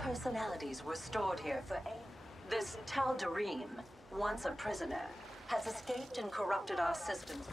personalities were stored here for. This Tal'Darim, once a prisoner, has escaped and corrupted our systems.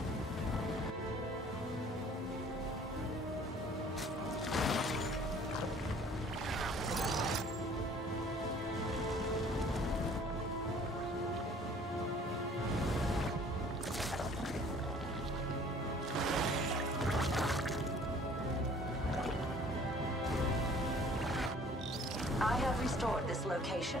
Have this location,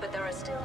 but there are still...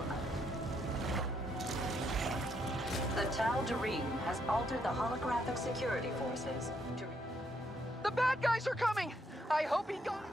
The Tal Tal'Darim has altered the holographic security forces to... The bad guys are coming! I hope he got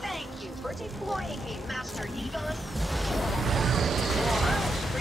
Thank you for deploying me, Master Egon.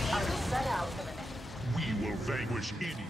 I will set out for the next... We will vanquish any.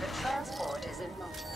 The transport is in motion.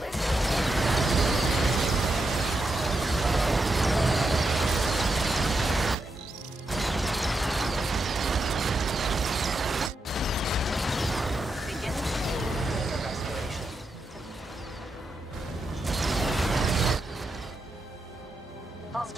Beginning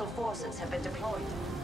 Hostile forces have been deployed.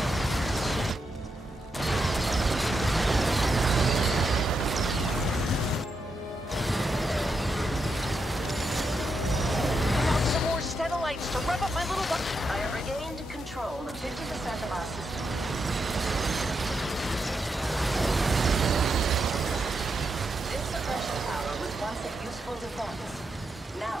Now,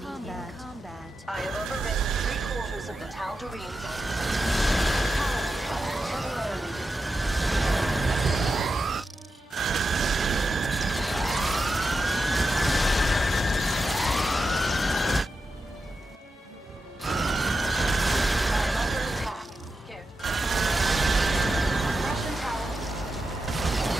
Combat. Combat. I have overridden three quarters of the Tal'Darim.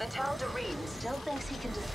The Tal'Darim still thinks he can just...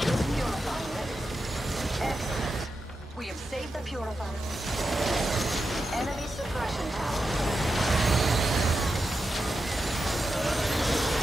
Purify. Excellent. We have saved the purifier. Enemy suppression tower.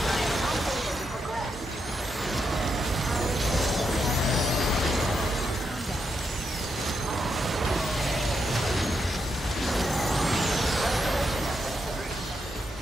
I am unable to progress.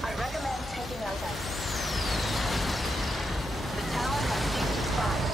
I recommend taking out that. The tower has ceased fire.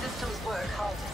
Systems work halted.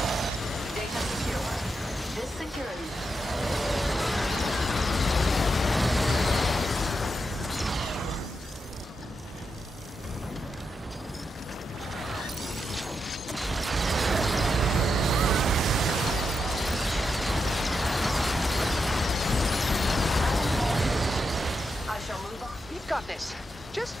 shall move on. You've got this. Just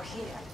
core here.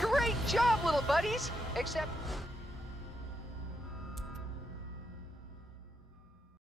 Great job, little buddies! Except